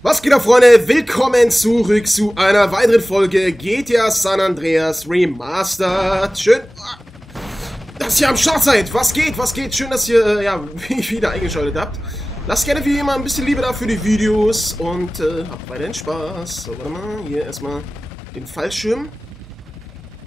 Was geht ab, Freunde? Willkommen zurück zu einer weiteren Folge GTA San Andreas Remastered. Schön, dass ihr am Start seid. Was geht? Was geht? Schön, dass ihr äh, ja, wieder eingeschaltet habt. Lasst gerne wie immer ein bisschen Liebe da für die Videos und äh, habt weiterhin Spaß. So, warte mal. Hier erstmal den Fallschirm.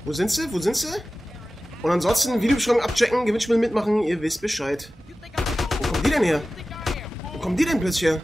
Wo sind sie? Wo sind sie? Und ansonsten Videobeschreibung abchecken, Gewinnspiel mitmachen. Ihr wisst Bescheid. Wo kommen die denn her? Wo kommen die denn plötzlich her?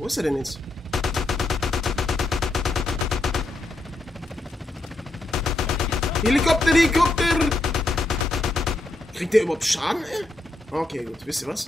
Wo ist er denn jetzt? Helikopter, Helikopter! Kriegt der überhaupt Schaden, ey? Okay, gut. Wisst ihr was?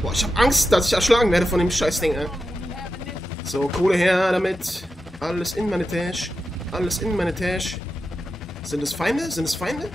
Boah, ich hab Angst, dass ich erschlagen werde von dem Scheißding, ey. So, Kohle her damit. Alles in meine Tasche. Alles in meine Tasche. Sind es Feinde? Sind es Feinde?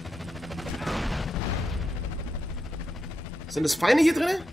Sind es Feinde hier drin?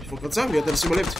Ich wollte gerade sagen, wie hat er das überlebt?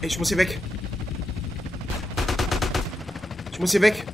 Ey, ich muss hier weg. Ich muss hier weg.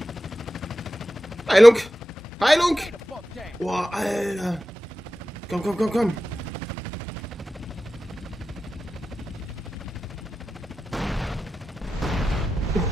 Heilung! Heilung! Boah, Alter. Komm, komm, komm, komm.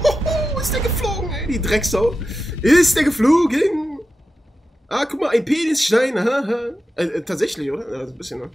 Hoho, ist der geflogen, ey, die Drecksau. Ist der geflogen? Ah, guck mal, ein Penisstein, haha. Äh, äh, tatsächlich, oder? Ja, ein bisschen, ne?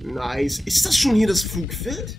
Nice. Ist das schon hier das Flugfeld?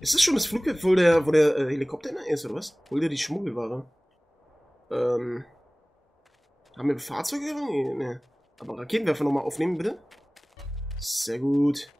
Ist das schon das Flugfeld, wo der, wo der äh, Helikopter ist, oder was? Hol dir die Schmuggelware. Ähm. Haben wir Fahrzeuge? Ne. Aber Raketenwerfer nochmal aufnehmen, bitte. Sehr gut.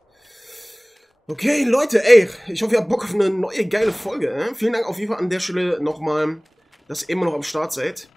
Okay, Leute, ey, ich hoffe, ihr habt Bock auf eine neue geile Folge. Äh? Vielen Dank auf jeden Fall an der Stelle nochmal, dass ihr immer noch am Start seid.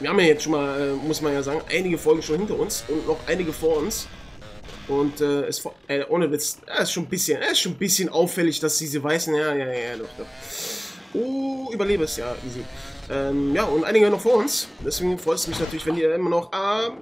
Wir haben ja jetzt schon mal, äh, muss man ja sagen, einige Folgen schon hinter uns und noch einige vor uns. Und äh, es, äh, ohne Witz, äh, ist schon ein bisschen, äh, ist schon ein bisschen auffällig, dass diese weißen, ja, ja, ja, doch, doch. Oh, überlebe es, ja, easy. Ähm, ja, und einige noch vor uns. Deswegen freut es mich natürlich, wenn ihr immer noch am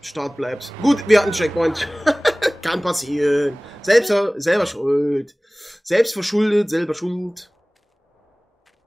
Start bleibt. Gut, wir hatten Checkpoint. Kann passieren. Selbst, selber schuld. Selbst verschuldet, selber schuld.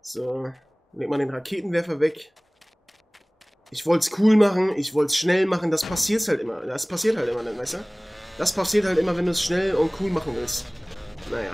So. Legt man den Raketenwerfer weg. Ich wollte es cool machen, ich wollte es schnell machen, das passiert halt immer. Das passiert halt immer, weißt du? Das passiert halt immer, wenn du es schnell und cool machen willst. Naja.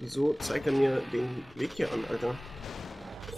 Wieso zeigt er mir den Weg hier an, Alter?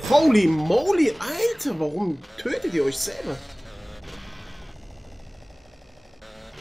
Holy moly, Alter, warum tötet ihr euch selber?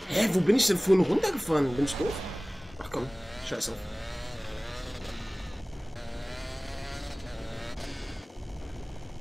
Hä, wo bin ich denn vorhin runtergefahren? Bin ich doof? Ach komm, scheiße.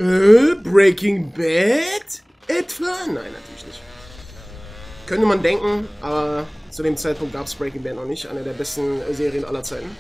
Äh, Breaking Bad? Etwa? Nein, natürlich nicht. Könnte man denken, aber zu dem Zeitpunkt gab es Breaking Bad noch nicht. Eine der besten Serien aller Zeiten.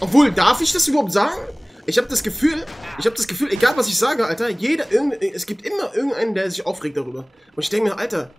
Obwohl, darf ich das überhaupt sagen? Ich habe das Gefühl, ich habe das Gefühl, egal was ich sage, Alter, jeder, es gibt immer irgendeinen, der sich aufregt darüber. Und ich denke mir, Alter,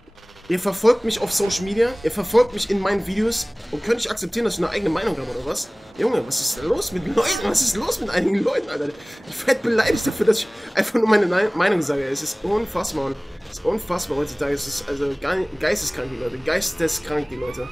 ihr verfolgt mich auf Social Media, ihr verfolgt mich in meinen Videos und könnt nicht akzeptieren, dass ich eine eigene Meinung habe oder was? Junge, was ist los mit Leuten? Was ist los mit einigen Leuten, Alter? Ich werde beleidigt dafür, dass ich einfach nur meine Meinung sage. Es ist unfassbar, Mann. Es ist unfassbar heutzutage. Es ist also geisteskrank, die Leute. Geisteskrank, die Leute.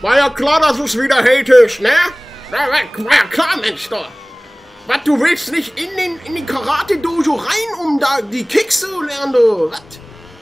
War ja klar, dass es wieder hatest, ne? Ja klar, Mensch, doch. Was, du willst nicht in den, in den Karate-Dojo rein, um da die Kicks zu lernen, du? Was?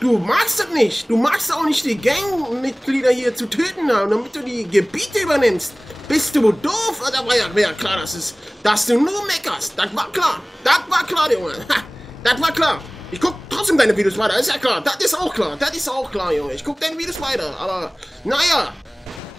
Du magst das nicht. Du magst auch nicht die Gangmitglieder hier zu töten, damit du die Gebiete übernimmst. Bist du doof? Oder war ja, klar, dass, es, dass du nur meckerst. Das war klar. Das war klar, Junge. das war klar. Ich guck trotzdem deine Videos weiter, ist ja klar. Das ist auch klar. Das ist auch klar, Junge. Ich guck deine Videos weiter. Aber, naja.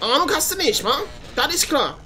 Ahnung hast du nicht, wa? Das ist klar.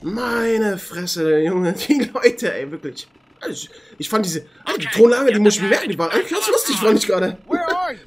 Meine Fresse, Junge, die Leute, ey, wirklich. Also, ich fand diese, also die Tonlage, die muss ich bewerten, die war eigentlich ganz lustig, fand ich gerade.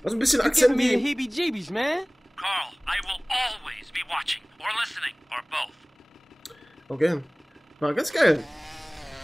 Also ein bisschen Akzent wie... Okay, war ganz geil.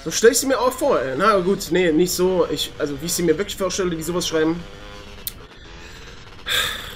So stelle ich sie mir auch vor, ey. Na gut, nee, nicht so. Ich, also wie ich sie mir wirklich vorstelle, die sowas schreiben.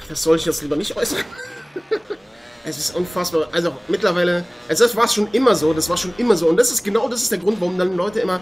Das soll ich jetzt lieber nicht äußern. Es ist unfassbar. Also mittlerweile, also das war schon immer so, das war schon immer so. Und das ist genau das ist der Grund, warum dann Leute immer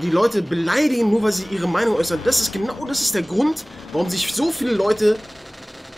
die Leute beleidigen, nur weil sie ihre Meinung äußern. Das ist genau das ist der Grund, warum sich so viele Leute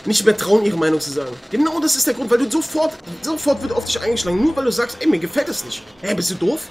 nicht mehr trauen, ihre Meinung zu sagen. Genau das ist der Grund, weil du sofort, sofort wird auf dich eingeschlagen, nur weil du sagst, ey, mir gefällt das nicht. Hä, bist du doof?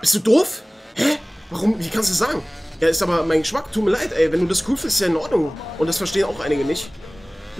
Bist du doof? Hä? Warum? Wie kannst du sagen? Ja, ist aber mein Geschmack, tut mir leid, ey, wenn du das cool findest, ist ja in Ordnung. Und das verstehen auch einige nicht.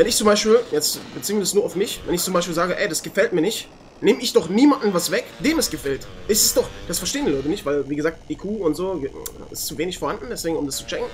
Wenn ich zum Beispiel, jetzt beziehen wir das nur auf mich, wenn ich zum Beispiel sage, ey, das gefällt mir nicht, nehme ich doch niemandem was weg, dem es gefällt. Es ist doch, das verstehen die Leute nicht, weil, wie gesagt, IQ und so ist zu wenig vorhanden, deswegen, um das zu checken.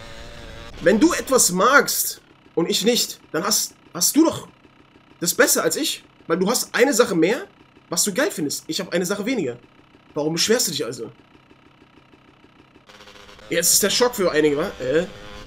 Wenn du etwas magst und ich nicht, dann hast, hast du doch das besser als ich, weil du hast eine Sache mehr, was du geil findest. Ich habe eine Sache weniger. Warum beschwerst du dich also? Jetzt ist der Schock für einige, wa? Äh,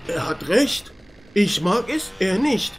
er hat recht. Ich mag es, er nicht.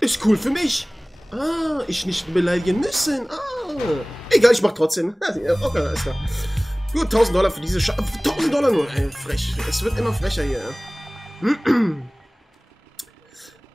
Ist cool für mich. Ah, ich nicht beleidigen müssen. Ah. Egal, ich mach trotzdem. Okay, alles klar. Gut, 1000 Dollar für diese Sch 1000 Dollar nur. Hey, frech. Es wird immer frecher hier.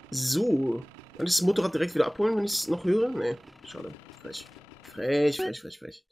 so. Kann ich das Motorrad direkt wieder abholen, wenn ich es noch höre? Nee, schade. Frech. Frech, frech, frech, frech.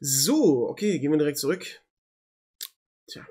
So, okay, gehen wir direkt zurück. Tja,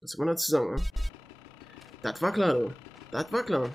was soll man dazu sagen, ne? Das war klar, du. Das war klar.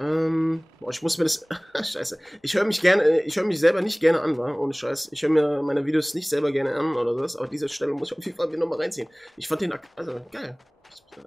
Ähm, boah, ich muss mir das... Scheiße. Ich höre mich gerne, ich höre mich selber nicht gerne an, war ohne Scheiß. Ich höre mir meine Videos nicht selber gerne an oder sowas, aber diese Stelle muss ich auf jeden Fall wieder nochmal reinziehen. Ich fand den, also, geil.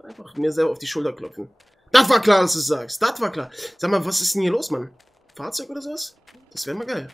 Einfach mir selber auf die Schulter klopfen. Das war klar, dass du sagst. Das war klar. Sag mal, was ist denn hier los, Mann? Fahrzeug oder sowas? Das wäre mal geil.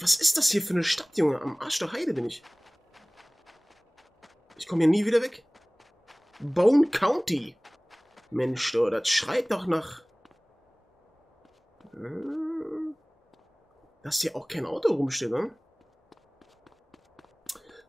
Was ist das hier für eine Stadt, Junge? Am Arsch der Heide bin ich. Ich komme hier nie wieder weg. Bone County. Mensch, du, das schreit doch nach... Hm, dass hier auch kein Auto rumsteht, ne?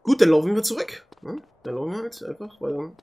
Gut, dann laufen wir zurück. Ne? Dann laufen wir halt einfach, weil dann...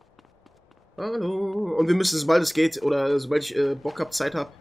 Hallo. Und wir müssen, sobald es geht, oder sobald ich äh, Bock habe, Zeit habe,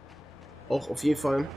auch auf jeden Fall...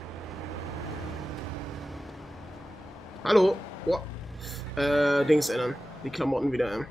Hallo. Oh. Äh, Dings ändern. Die Klamotten wieder. Äh.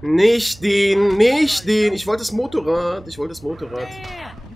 Nicht den, nicht den. Ich wollte das Motorrad. Ich wollte das Motorrad.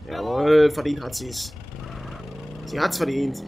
Jawohl, verdient hat sie Sie hat's verdient.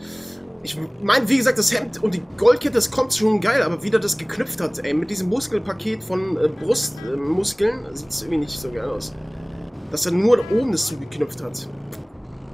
Ich meine, wie gesagt, das Hemd und die Goldkette, das kommt schon geil, aber wie der das geknüpft hat, ey, mit diesem Muskelpaket von äh, Brustmuskeln, äh, sieht es irgendwie nicht so geil aus. Dass er nur oben das zugeknüpft hat.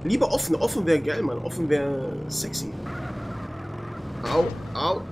Lieber offen, offen wäre geil, Mann. Offen wäre sexy. Au, au,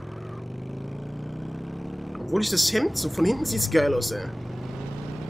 obwohl ich das Hemd, so von hinten sieht es geil aus, ey.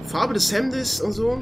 Farbe des Hemdes und so.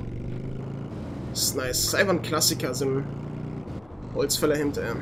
Das ist nice. Das ist einfach ein Klassiker, so ein Holzfällerhemd, ey.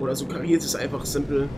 Oder so kariert ist einfach simpel,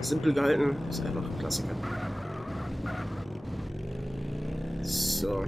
simpel gehalten. Ist einfach ein Klassiker. So.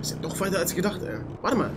Ist ja doch weiter als gedacht, ey. Warte mal.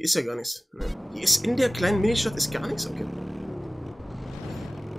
Hier ist ja gar nichts. Nee. Hier ist in der kleinen Ministadt ist gar nichts, okay.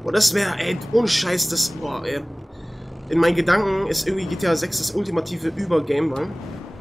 Boah, das wäre, ey, ohne Scheiß, das, boah, ey. In meinen Gedanken ist irgendwie GTA 6 das ultimative Übergame, war.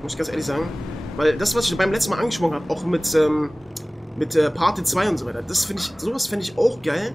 Muss ich ganz ehrlich sagen. Weil das, was ich beim letzten Mal angesprochen habe, auch mit, ähm, mit äh, Party 2 und so weiter, das finde ich, sowas fände ich auch geil.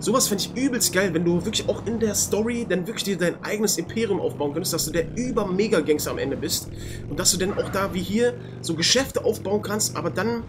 Sowas fände ich übelst geil, wenn du wirklich auch in der Story dann wirklich dir dein eigenes Imperium aufbauen könntest, dass du der über-Mega-Gangster am Ende bist. Und dass du dann auch da wie hier so Geschäfte aufbauen kannst, aber dann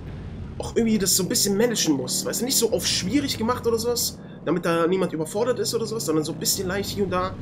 auch irgendwie das so ein bisschen managen musst. Weißt du, nicht so auf schwierig gemacht oder sowas, damit da niemand überfordert ist oder sowas, sondern so ein bisschen leicht hier und da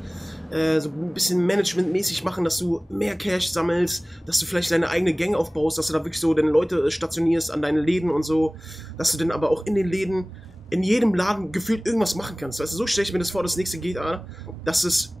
äh, so ein bisschen managementmäßig machen, dass du mehr Cash sammelst, dass du vielleicht deine eigene Gang aufbaust, dass du da wirklich so deine Leute stationierst an deinen Läden und so, dass du dann aber auch in den Läden in jedem Laden gefühlt irgendwas machen kannst. Weißt du, so stelle ich mir das vor, das nächste GTA, dass es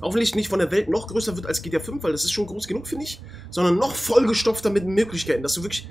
hoffentlich nicht von der Welt noch größer wird als GTA 5, weil das ist schon groß genug, finde ich, sondern noch vollgestopfter mit Möglichkeiten, dass du wirklich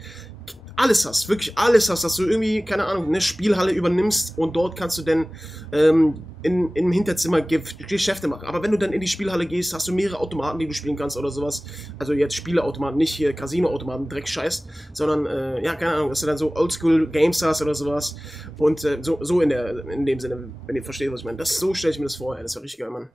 alles hast, wirklich alles hast, dass du irgendwie, keine Ahnung, eine Spielhalle übernimmst und dort kannst du dann ähm, in, im Hinterzimmer Geschäfte machen. Aber wenn du dann in die Spielhalle gehst, hast du mehrere Automaten, die du spielen kannst oder sowas. Also jetzt Spieleautomaten, nicht hier Casino-Automaten, Dreckscheiß, sondern, äh, ja, keine Ahnung, dass du dann so Oldschool-Games hast oder sowas. Und äh, so, so in, der, in dem Sinne, wenn ihr versteht, was ich meine. Das, so stelle ich mir das vor, ey. Das ist richtig geil, Mann.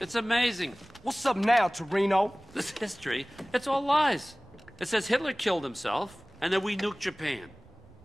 It's amazing. What's up now, Torino? This history, it's all lies. It says Hitler killed himself. And then we nuke Japan.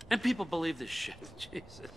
And people believe this shit. Jesus.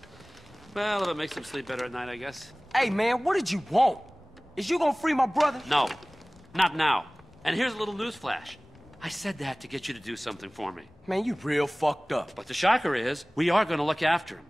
Well, if it makes them sleep better at night, I guess. Hey, man, what did you want? Is you gonna free my brother? No, not now. And here's a little news flash. I said that to get you to do something for me. Man, you real fucked up. But the shocker is, we are going to look after him.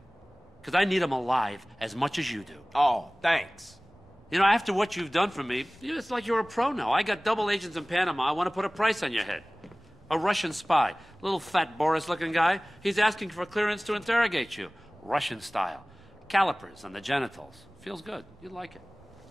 Because I need him alive as much as you do. Oh, thanks. You know, after what you've done for me, it's like you're a pro now. I got double agents in Panama. I want to put a price on your head. A Russian spy, little fat Boris looking guy. He's asking for clearance to interrogate you. Russian style. Calipers on the genitals. Feels good. You'd like it.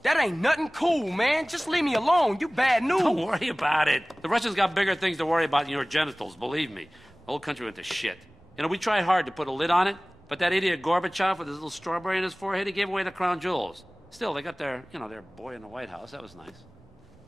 That ain't nothing cool, man. Just leave me alone. You bad news. Don't worry about it. The Russians got bigger things to worry about than your genitals, believe me. The whole country went to shit. You know, we tried hard to put a lid on it, but that idiot Gorbachev with his little strawberry in his forehead, he gave away the crown jewels. Still, they got their, you know, their boy in the White House. That was nice.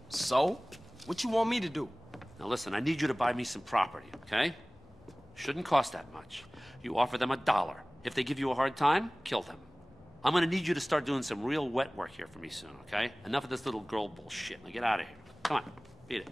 So, what you want me to do? Now listen, I need you to buy me some property, okay? Shouldn't cost that much. You offer them a dollar. If they give you a hard time, kill them. I'm gonna need you to start doing some real wet work here for me soon, okay? Enough of this little girl bullshit. Now get out of here. Come on, beat it.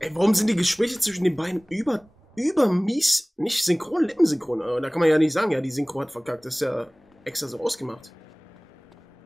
Ey, warum sind die Gespräche zwischen den beiden über, über mies, nicht synchron, lippensynchron? Äh, Da kann man ja nicht sagen, ja, die Synchro hat verkackt. Das ist ja extra so ausgemacht.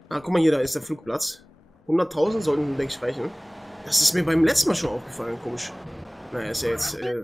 Ah, guck mal hier, da ist der Flugplatz. 100.000 sollten, denke ich, reichen. Das ist mir beim letzten Mal schon aufgefallen, komisch. Naja, ist ja jetzt, äh,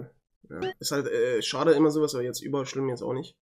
ja, ist halt, äh, schade immer sowas, aber jetzt überschlimm jetzt auch nicht.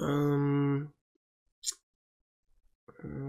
Ähm,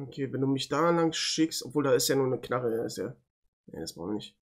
okay, wenn du mich da lang schickst, obwohl da ist ja nur eine Knarre, ist ja, nee, das brauchen wir nicht.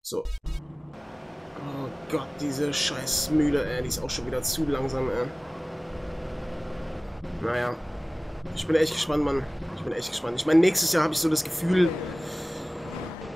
So. Oh Gott, diese scheiß Mühle, ey, die ist auch schon wieder zu langsam, ey. Naja. Ich bin echt gespannt, Mann. Ich bin echt gespannt. Ich meine, nächstes Jahr habe ich so das Gefühl...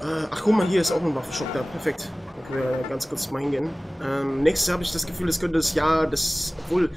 Äh, ach, guck mal, hier ist auch ein Waffenshop da. Perfekt. Dann können wir ganz kurz mal hingehen. Ähm, nächstes Jahr habe ich das Gefühl, es könnte das Jahr, das... Obwohl,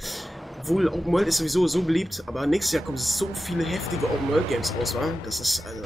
obwohl Open World ist sowieso so beliebt, aber nächstes Jahr kommen so viele heftige Open World Games raus, wa? Das ist, also...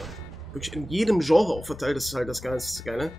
Wirklich in jedem Genre auch verteilt. Das ist halt das ganz Geile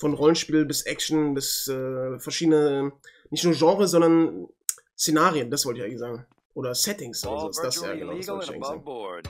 von Rollenspiel bis Action bis äh, verschiedene, nicht nur Genre, sondern Szenarien, das wollte ich eigentlich sagen. Oder Settings, also ist das ja genau, das wollte ich eigentlich sagen.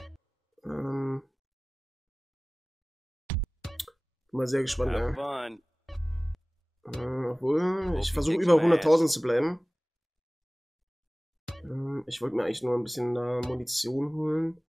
Ähm, bin mal sehr gespannt. Äh, obwohl, ich versuche über kick 100.000 zu bleiben. Ähm, ich wollte mir eigentlich nur ein bisschen äh, Munition holen.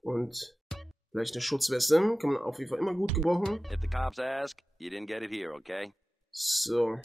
Und vielleicht eine Schutzweste. Kann man auf jeden Fall immer gut gebrauchen. Ask, here, okay? So.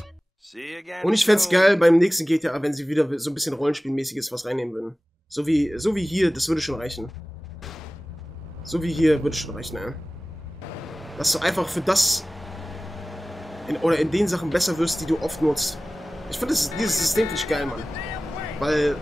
Und ich fänd's soon. geil beim nächsten GTA, wenn sie wieder so ein bisschen Rollenspielmäßiges was reinnehmen würden. So wie, so wie hier, das würde schon reichen. So wie hier würde schon reichen, ey. Dass du einfach für das in, oder in den Sachen besser wirst, die du oft nutzt. Ich finde dieses System finde ich geil, Mann. Weil,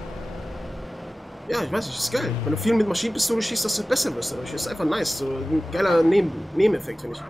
ja, ich weiß nicht, ist geil. Wenn du viel mit Maschinenpistole schießt, dass du besser wirst. dadurch. ist einfach nice. So ein geiler Neben Nebeneffekt, finde ich.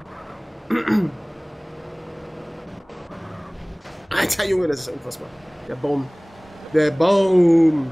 Alter Junge, das ist unfassbar. Der Baum. Der Baum.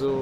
So.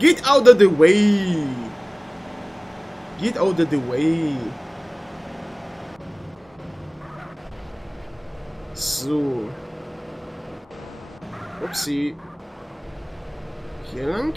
Get out of the way. Get out of the way. So. Upsi. Hier lang.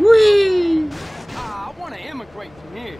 Hui. Ah, I want to immigrate from here.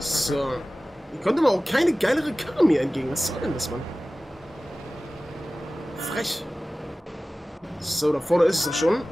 So. Hier konnte man auch keine geilere Karre mir entgegen. Was soll denn das, Mann? Frech. So, da vorne ist es doch schon.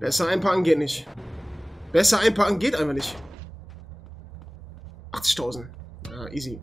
Besser einpacken geht nicht. Besser einpacken geht einfach nicht. 80.000. Ja, easy.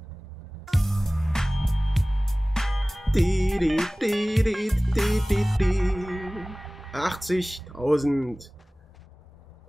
80.000.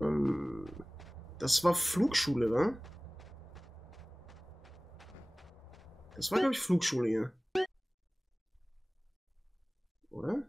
Ähm, das war Flugschule, wa? Das war, glaube ich, Flugschule hier. Oder?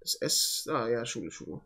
Das S. Ah, ja, Schule, Schule.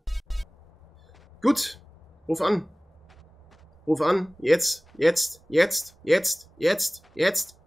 Gut. Ruf an. Ruf an. Jetzt, jetzt, jetzt, jetzt, jetzt, jetzt.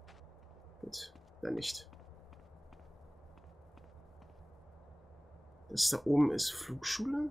Gut, dann nicht. Das da oben ist Flugschule?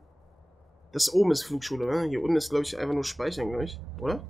Das oben ist Flugschule, ne? Hier unten ist, glaube ich, einfach nur Speichern gleich, oder?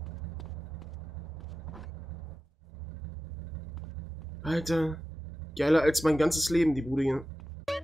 Alter. Geiler als mein ganzes Leben, die Bude hier.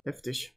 Heftig.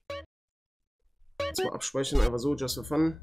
Jetzt mal abspeichern, einfach so, just for fun.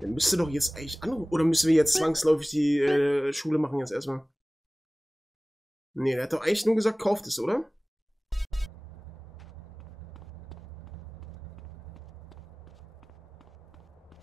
Der müsste doch jetzt eigentlich anrufen. Oder müssen wir jetzt zwangsläufig die äh, Schule machen jetzt erstmal? Nee, der hat doch eigentlich nur gesagt, kauft es, oder?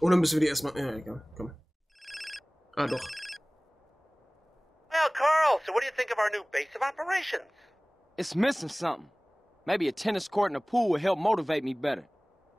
Oder müssen wir die erstmal... Ja, egal, komm. Ah, doch. Well, Carl, so what do you think of our new base of operations? It's missing something. Maybe a tennis court and a pool would help motivate me better.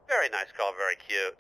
Very nice, Carl, very cute.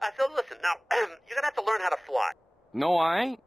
Uh, so listen, now, you're gonna have to learn how to fly. No, I ain't.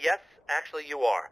Yes, actually you are.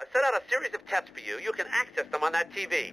I set out a series of tests for you. You can access them on that TV.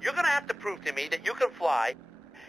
You're gonna have to prove to me that you can fly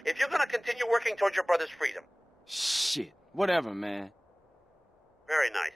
if you're gonna continue working towards your brother's freedom. Shit. Whatever, man. Very nice.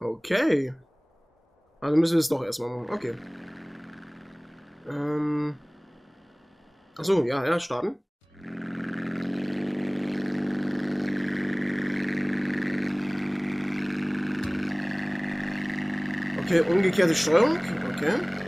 Okay. Also müssen wir es doch erstmal machen. Okay. Ähm. Achso, ja, ja, starten. Okay, umgekehrte Steuerung. Okay.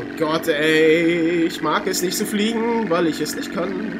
Oh Gott, ey. Ich mag es nicht zu fliegen, weil ich es nicht kann.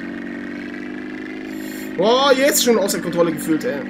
Boah, jetzt schon außer Kontrolle gefühlt, ey.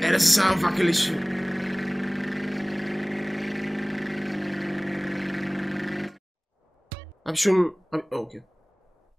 Ey, das ist ja wackelig. Hab ich schon... Hab, oh, okay.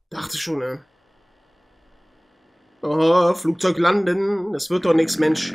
Dachte schon, ey. Oh, Flugzeug landen. Das wird doch nichts, Mensch.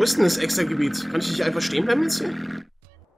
Wo ist denn das extra Gebiet? Kann ich nicht einfach stehen bleiben jetzt hier?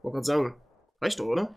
Wollte gerade sagen. Reicht doch, oder?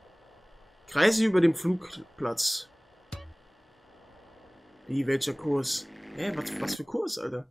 Kreise über dem Flugplatz. Wie, welcher Kurs? Hä, was, was für Kurs, Alter?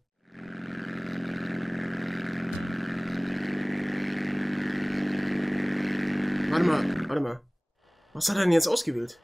Warte mal, warte mal. Was hat er denn jetzt ausgewählt?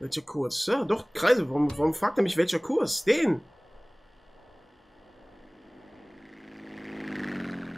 Welcher Kurs? Ja, doch, Kreise. Warum, warum fragt er mich, welcher Kurs? Den!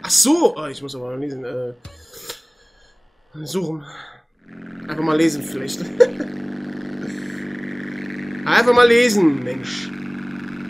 Ach so! Oh, ich muss aber mal lesen. Äh, suchen. Einfach mal lesen vielleicht. Einfach mal lesen, Mensch.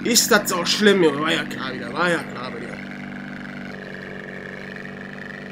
Ist das so schlimm, Junge? War ja klar wieder. War ja klar dir.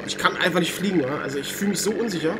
Ich kann einfach nicht fliegen, ja? Also ich fühle mich so unsicher.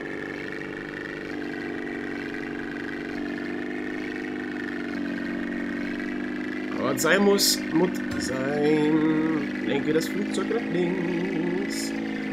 Aber sein muss, muss sein. Lenke das Flugzeug nach links.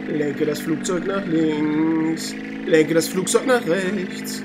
Lenke das Flugzeug nach links. Lenke das Flugzeug nach rechts.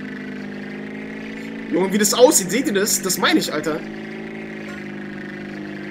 Junge, wie das aussieht, seht ihr das? Das meine ich, Alter.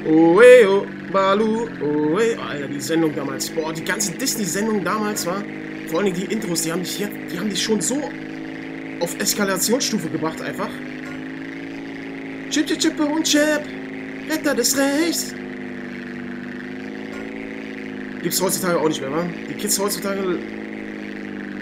Oe, oh, Balu, oe. Oh, Alter, die Sendung damals. Boah, die ganze Disney-Sendung damals war. Vor allem die Intros, die haben dich, die haben dich schon so auf Eskalationsstufe gebracht, einfach. Chip, chip, chip und chip. Retter des Rechts. Gibt's heutzutage auch nicht mehr, wa? Die Kids heutzutage,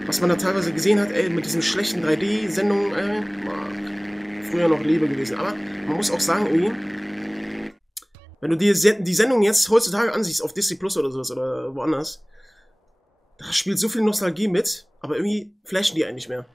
was man da teilweise gesehen hat, ey, mit diesen schlechten 3D-Sendungen, ey, war früher noch Liebe gewesen. Aber man muss auch sagen, irgendwie, wenn du dir die Sendung jetzt heutzutage ansiehst, auf Disney Plus oder sowas oder woanders, da spielt so viel Nostalgie mit, aber irgendwie flashen die eigentlich mehr.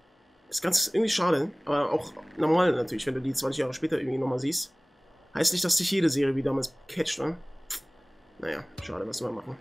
Ist ganz irgendwie schade, aber auch normal natürlich, wenn du die 20 Jahre später irgendwie nochmal siehst. Heißt nicht, dass dich jede Serie wie damals catcht, ne? Naja, schade, was soll man machen.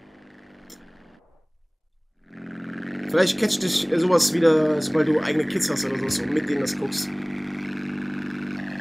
Vielleicht catcht dich sowas wieder, sobald du eigene Kids hast oder so, mit denen das guckst.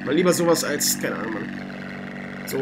Mal lieber sowas als, keine Ahnung, Mann. So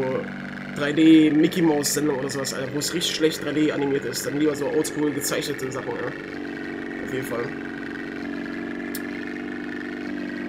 3D Mickey Mouse Sendung oder sowas, wo es richtig schlecht 3D animiert ist. Dann lieber so oldschool gezeichnete Sachen, ja. Auf jeden Fall.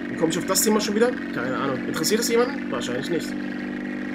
Wie komme ich auf das Thema schon wieder? Keine Ahnung. Interessiert das jemanden? Wahrscheinlich nicht.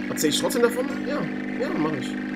Erzähle ich trotzdem davon? Ja, ja, mache ich.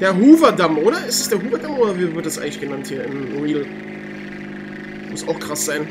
Der Hoover-Damm, oder? Ist es der Hoover-Damm oder wie wird das eigentlich genannt hier im Real? Muss auch krass sein.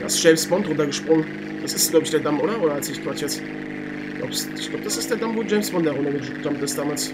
Da ist James Bond runtergesprungen. Das ist, glaube ich, der Damm, oder? Oder als ich Quatsch jetzt. Ich glaube, das ist der Damm, wo James Bond da runtergejumpt ist damals.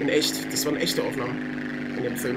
In echt. Das waren echte Aufnahmen in dem Film.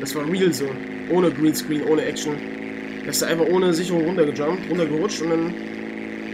Das war real so. Ohne Greenscreen, ohne Action. Da ist er einfach ohne Sicherung runtergejumpt, runtergerutscht und dann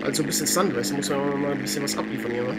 halt so ein bisschen Stunt, weißt du, muss man mal ein bisschen was abliefern hier, wa?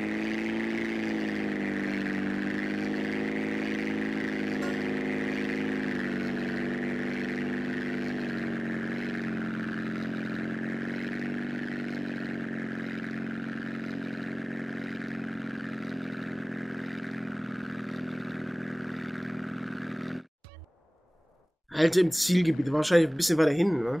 Halt im Zielgebiet, wahrscheinlich ein bisschen weiter hinten, ne?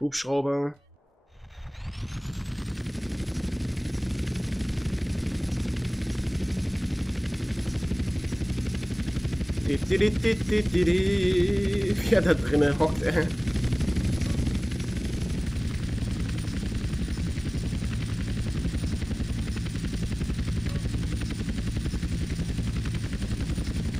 Hubschrauber. Er da drinnen hockt, ey.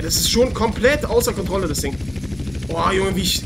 Ja, das ist schon komplett außer Kontrolle, das Ding. Boah, Junge, wie ich...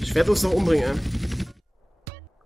Ich werde uns noch umbringen,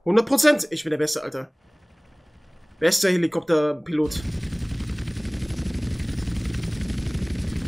ey. 100%! Ich bin der Beste, Alter. Bester Helikopterpilot.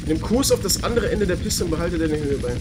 Nimm Kurs auf das andere Ende der Piste und behalte deine Höhe bei.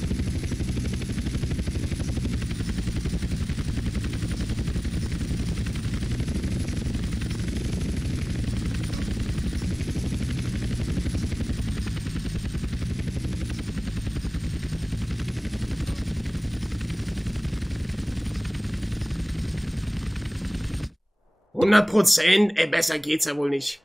100 Prozent? Ey, besser geht's ja wohl nicht.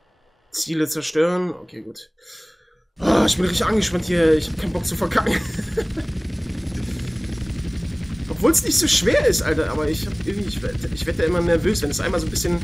Ziele zerstören? Okay, gut. Oh, ich bin richtig angespannt hier. Ich hab keinen Bock zu verkacken. Obwohl es nicht so schwer ist, Alter. Aber ich hab irgendwie, ich werde ich werd da immer nervös, wenn es einmal so ein bisschen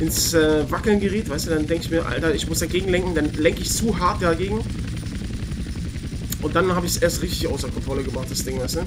ins äh, Wackeln gerät, weißt du, dann denke ich mir, Alter, ich muss dagegen lenken, dann lenke ich zu hart dagegen. Und dann habe ich es erst richtig außer Kontrolle gemacht, das Ding, weißt du?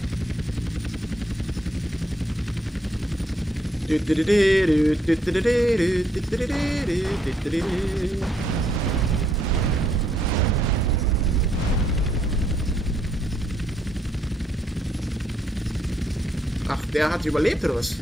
Ach, der hat überlebt oder was?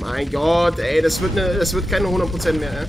Mein Gott, ey, das wird, ne, das wird keine 100% mehr, ey.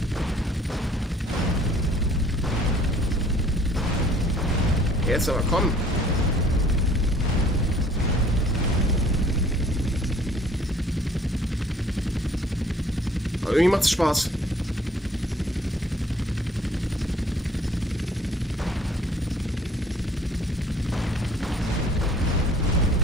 Jetzt aber komm. Irgendwie macht's Spaß.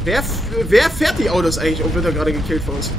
Wer, wer fährt die Autos eigentlich und wird da gerade gekillt von uns?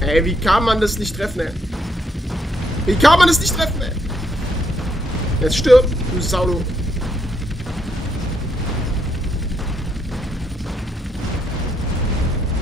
Ey, wie kann man das nicht treffen, ey? Wie kann man das nicht treffen, ey? Jetzt stirb, du Sau, du.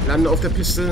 Lande auf der Piste.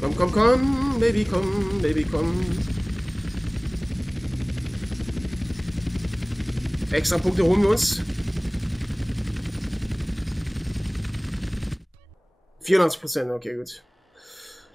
Komm, komm, komm, Baby, komm, Baby, komm. Extra Punkte holen wir uns. 94 Prozent, okay, gut.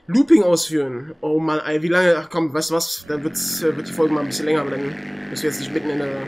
Looping ausführen. Oh Mann, ey, wie lange? Ach komm, weißt du was? Dann wird's, äh, wird die Folge mal ein bisschen länger, aber dann müssen wir jetzt nicht mitten in der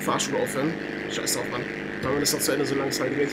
Fahrschule aufhören. Scheiß drauf, Mann. Machen wir das noch zu Ende, solange es halt geht.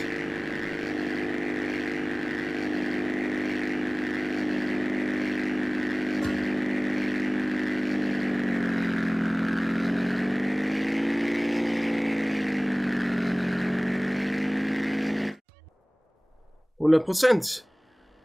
Hundert Prozent.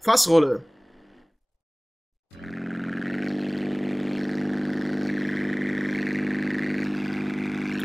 Fassrolle.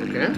Okay.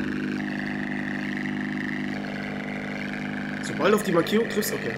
Sobald auf die Markierung triffst, okay.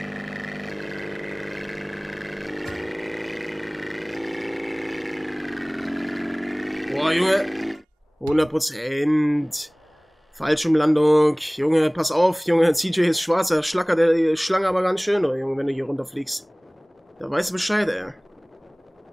Boah, Junge. 100 Prozent. Fallschirmlandung. Junge, pass auf, Junge. CJ ist schwarzer. Schlacker der Schlange aber ganz schön, oder, Junge, wenn du hier runterfliegst. Da weißt du Bescheid, ey.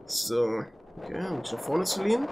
So. Okay, um mich nach vorne zu lehnen.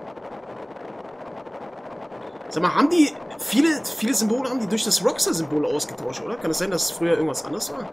Sag mal, haben die viele, viele Symbole haben die durch das Rockstar-Symbol ausgetauscht, oder? Kann es sein, dass früher irgendwas anderes war?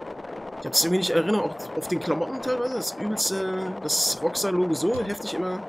Ich habe es irgendwie nicht erinnert, auch auf den Klamotten teilweise, das übelste, das Rockstar-Logo so heftig immer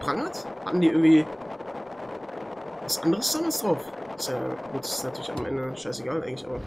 prangert. Hatten die irgendwie was anderes damals drauf? Ist ja, gut, ist natürlich am Ende scheißegal eigentlich, aber...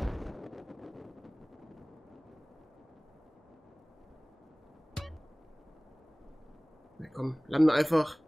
Na komm, lande einfach.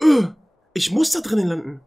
Ich muss da drinnen landen.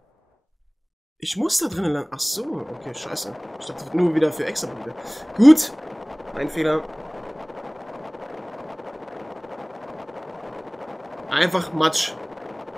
Ich muss da drinnen landen. Ach so, okay, scheiße. Ich dachte, das wird nur wieder für extra Punkte. Gut. Ein Fehler. Einfach Matsch.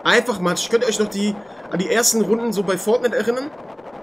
Einfach Matsch. Könnt ihr euch noch die an die ersten Runden so bei Fortnite erinnern?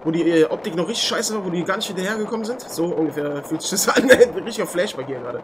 Wo die äh, Optik noch richtig scheiße war, wo die gar nicht hinterhergekommen sind? So ungefähr fühlt sich das an. Richtiger Flashback hier gerade.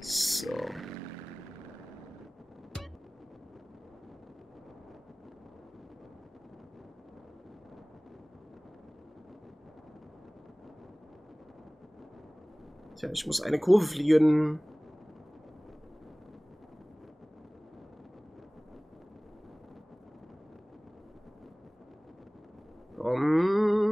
So. Tja, ich muss eine Kurve fliegen.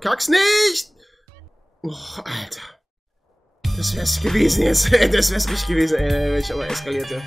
Verkack's nicht! Oh, Alter. Das wär's gewesen jetzt. Das wär's nicht gewesen, ey, wenn ich aber eskalierte.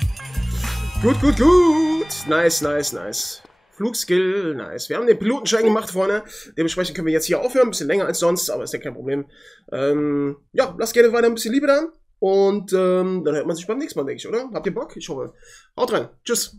Gut, gut, gut. Nice, nice, nice. Flugskill, nice. Wir haben den Pilotenschein gemacht, Freunde. Dementsprechend können wir jetzt hier aufhören. Ein bisschen länger als sonst, aber ist ja kein Problem. Ähm, ja, lasst gerne weiter ein bisschen Liebe da. Und ähm, dann hört man sich beim nächsten Mal, denke ich, oder? Habt ihr Bock? Ich hoffe. Haut rein. Tschüss.